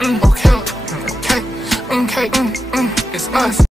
mm, okay, mm, okay, mm, okay, mm, mm, it's us.